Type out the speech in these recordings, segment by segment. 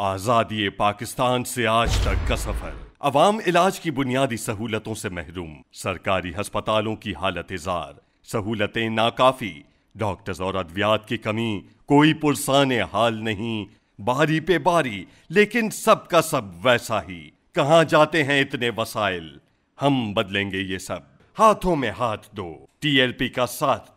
आज़ादी पाकिस्तान से आज तक का सफ़र। अवाम इलाज की बुनियादी सहूलतों से महरूम। सरकारी अस्पतालों की हालत इजार। सहूलतें नाकाफी। डॉक्टर्स और अद्वियात की कमी। कोई पुरसान हाल नहीं। बारी पे बारी, लेकिन सब का सब वैसा ही। कहाँ जाते हैं इतने वसाइल? हम बदलेंगे ये सब। हाथों में हाथ दो। टीएलपी का साथ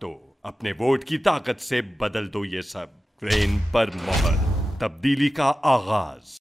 दो। अपने वोट की ताकत से बदल दो ये सब। ट्रेन पर मोहर। तब्दीली का आगाज़।